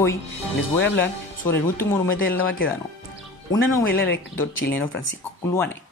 Hoy les voy a hablar sobre el último grumete del Lavaquedano, una novela del escritor chileno Francisco Culuane,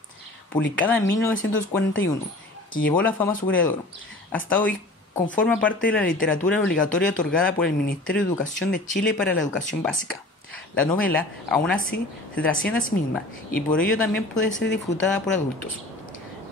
publicada en 1941, que llevó la fama a su creador. Hasta hoy conforma parte de la literatura obligatoria otorgada por el Ministerio de Educación de Chile para la educación básica. La novela, aún así, se trasciende a sí misma y por ello también puede ser disfrutada por adultos.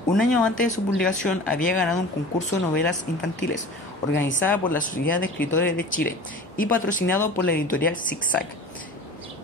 Un año antes de su publicación había ganado un concurso de novelas infantiles organizada por la Sociedad de Escritores de Chile y patrocinado por la editorial Zigzag,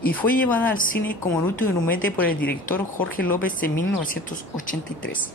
y fue llevada al cine como el último grumete por el director Jorge López en 1983.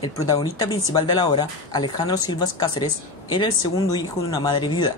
El protagonista principal de la obra, Alejandro Silvas Cáceres, era el segundo hijo de una madre viuda,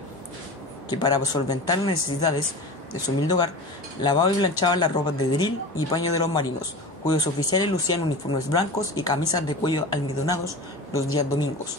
que para solventar las necesidades de su humilde hogar, lavaba y planchaba las ropas de drill y paño de los marinos, cuyos oficiales lucían uniformes blancos y camisas de cuello almidonados los días domingos.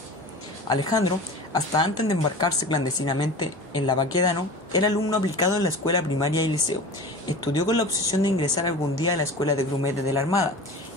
Alejandro, hasta antes de embarcarse clandestinamente en la Baquedano, era alumno aplicado en la escuela primaria y liceo. Estudió con la obsesión de ingresar algún día a la escuela de grumete de la Armada.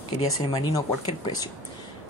Quería ser marino a cualquier precio.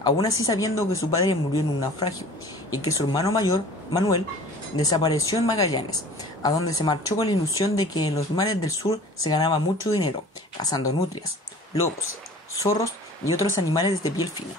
Aún así sabiendo que su padre murió en un naufragio y que su hermano mayor, Manuel, desapareció en Magallanes, a donde se marchó con la ilusión de que en los mares del sur se ganaba mucho dinero, cazando nutrias, lobos, zorros y otros animales de piel fina.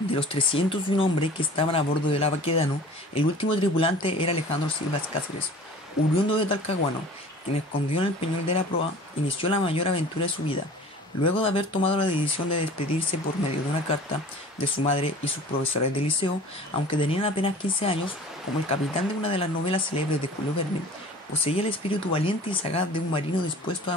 De los 301 hombres que estaban a bordo del Abaquedano, el último tripulante era Alejandro Silva Cáceres, oriundo de Talcahuano, quien escondió en el peñol de la proa, inició la mayor aventura de su vida, luego de haber tomado la decisión de despedirse por medio de una carta de su madre y sus profesores de liceo, aunque tenían apenas 15 años, como el capitán de una de las novelas célebres de Julio Verne, poseía el espíritu valiente y sagaz de un marino dispuesto a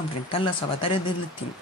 enfrentar las avatares del destino.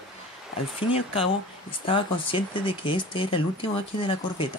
Al fin y al cabo, estaba consciente de que este era el último baque de la corbeta,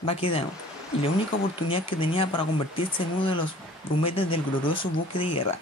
Baquedano, y la única oportunidad que tenía para convertirse en uno de los grumetes del glorioso buque de guerra,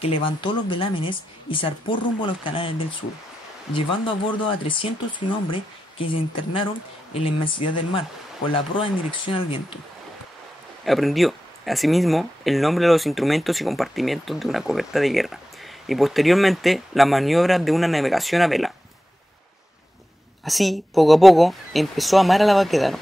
que levantó los velámenes y zarpó rumbo a los canales del sur, llevando a bordo a 301 hombres que se internaron en la inmensidad del mar, con la proa en dirección al viento. Aprendió, asimismo, el nombre de los instrumentos y compartimientos de una coberta de guerra, y posteriormente las maniobras de una navegación a vela. Así, poco a poco, empezó a amar a la Baquedano,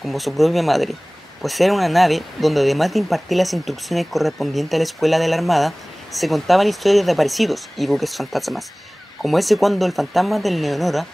como su propia madre, pues era una nave donde además de impartir las instrucciones correspondientes a la escuela de la Armada, se contaban historias de aparecidos y buques fantasmas, como ese cuando el fantasma del Leonora,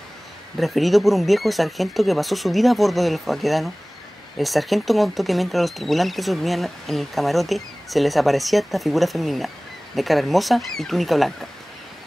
referido por un viejo sargento que pasó su vida a bordo del Baquedano, el sargento contó que mientras los tripulantes dormían en el camarote, se les aparecía esta figura femenina, de cara hermosa y túnica blanca.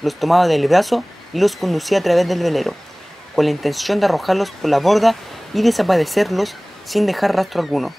Los tomaba del brazo y los conducía a través del velero, con la intención de arrojarlos por la borda y desaparecerlos sin dejar rastro alguno.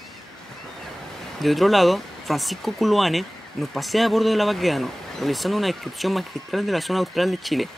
De otro lado, Francisco Culuane nos pasea a bordo del Baquedano, realizando una descripción magistral de la zona austral de Chile.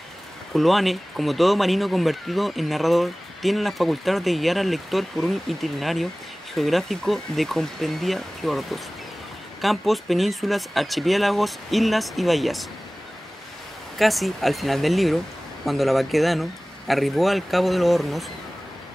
Culuane, como todo marino convertido en narrador, tiene la facultad de guiar al lector por un itinerario geográfico de comprendía fiordos, campos, penínsulas, archipiélagos, islas y bahías. Casi al final del libro, cuando la Baquedano arribó al Cabo de los Hornos,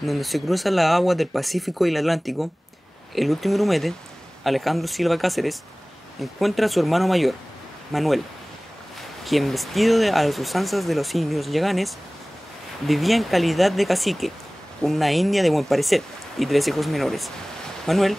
donde se cruzan las aguas del Pacífico y el Atlántico, el último grumete, Alejandro Silva Cáceres, encuentra a su hermano mayor, Manuel, quien vestido de, a las usanzas de los indios yaganes, vivía en calidad de cacique, con una india de buen parecer y tres hijos menores. Manuel,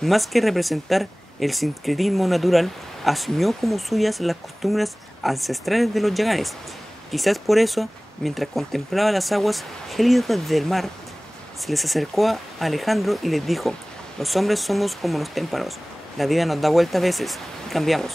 más que representar el sincretismo natural, asumió como suyas las costumbres ancestrales de los yaganes. Quizás por eso, mientras contemplaba las aguas gélidas del mar, se les acercó a Alejandro y les dijo, los hombres somos como los témpanos, la vida nos da vuelta a veces y cambiamos.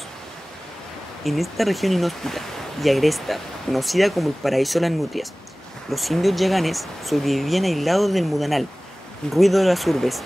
En esta región inhóspita y agresta, conocida como el paraíso de las nutrias, los indios yaganes sobrevivían aislados del mudanal, ruido de las urbes,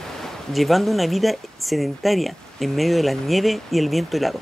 llevando una vida sedentaria en medio de la nieve y el viento helado.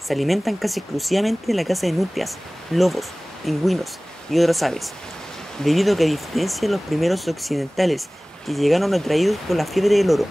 Se alimentan casi exclusivamente en la caza de nutrias, lobos, pingüinos y otras aves, debido a que diferencia los primeros occidentales que llegaron atraídos por la fiebre del oro,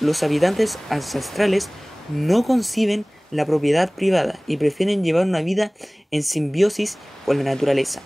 los habitantes ancestrales no conciben la propiedad privada y prefieren llevar una vida en simbiosis con la naturaleza,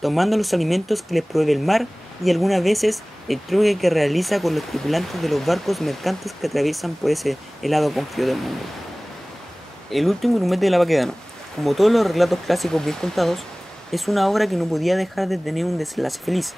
tomando los alimentos que les provee el mar y algunas veces el truque que realiza con los tripulantes de los barcos mercantes que atraviesan por ese helado confío del mundo. El último grumete de la Baquedano, como todos los relatos clásicos bien contados, es una obra que no podía dejar de tener un desenlace feliz,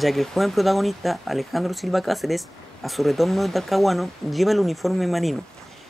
ya que el joven protagonista, Alejandro Silva Cáceres, a su retorno de Talcahuano, lleva el uniforme marino,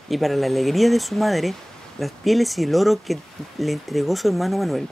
y para la alegría de su madre, las pieles y el oro que le entregó su hermano Manuel,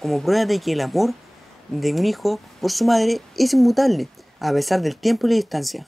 como prueba de que el amor de un hijo por su madre es inmutable, a pesar del tiempo y la distancia.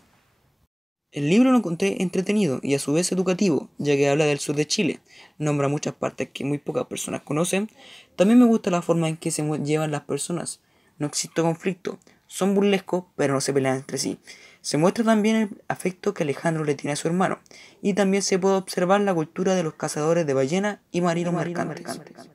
El libro lo encontré entretenido y a su vez educativo, ya que habla del sur de Chile, nombra muchas partes que muy pocas personas conocen. También me gusta la forma en que se llevan las personas. No existe conflicto, son burlescos, pero no se pelean entre sí. Se muestra también el afecto que Alejandro le tiene a su hermano, y también se puede observar la cultura de los cazadores de ballena y marinos mercantes.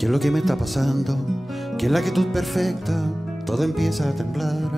¿Qué es lo que me está pasando? ¿Qué es la quietud perfecta? Todo empieza a temblar.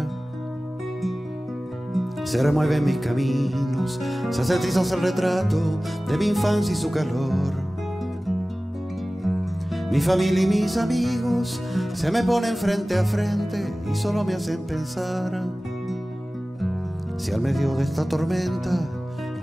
Se remueven mis caminos, se hace trizos el retrato de mi infancia y su calor. Mi familia y mis amigos se me ponen frente a frente y solo me hacen pensar si al medio de esta tormenta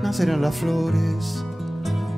nacerán las flores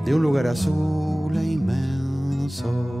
de un lugar azul e inmenso.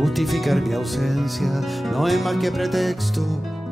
Justificar mi ausencia no es más que pretexto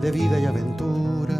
de vida y aventura.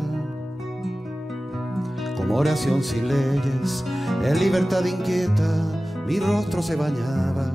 Como oración sin leyes, en libertad inquieta, mi rostro se bañaba.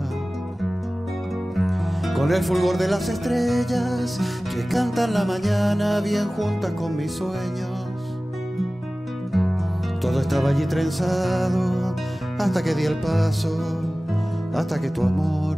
Con el fulgor de las estrellas que cantan la mañana bien juntas con mis sueños. Todo estaba allí trenzado hasta que di el paso, hasta que tu amor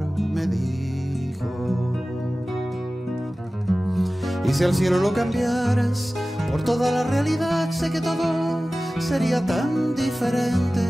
Y si al cielo lo cambiaras por toda la realidad, sé que todo sería tan diferente.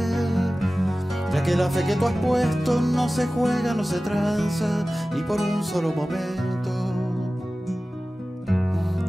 Ya que la fe que tú has puesto no se juega, no se tranza, ni por un solo momento.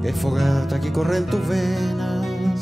Es fogata que corre en tus venas,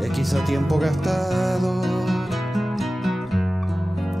es quizá tiempo gastado.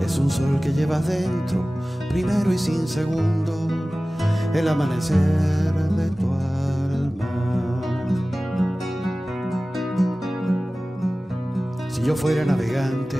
Es un sol que llevas dentro, primero y sin segundo, el amanecer Yo fuera navegante,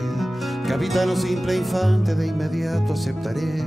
capitán o simple infante, de inmediato aceptaré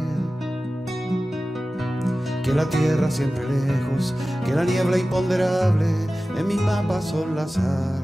que la tierra siempre lejos, que la niebla imponderable en mis mapas son la sal.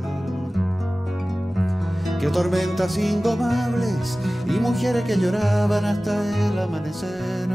Que tormentas indomables y mujeres que lloraban hasta el amanecer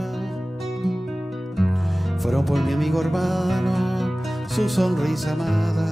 fueron por mi amigo hermano, su sonrisa amada,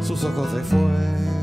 sus ojos de fuego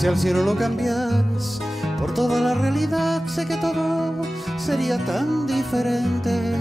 si al cielo lo cambias por toda la realidad, sé que todo sería tan diferente.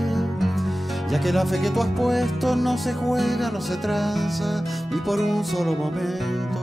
Ya que la fe que tú has puesto no se juega, no se tranza, ni por un solo momento.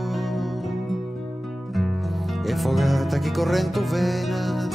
Es fogata que corre en tus venas,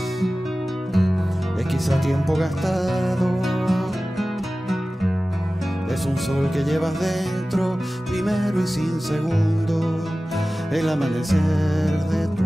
es quizá tiempo gastado. Es un sol que llevas dentro, primero y sin segundo el amanecer de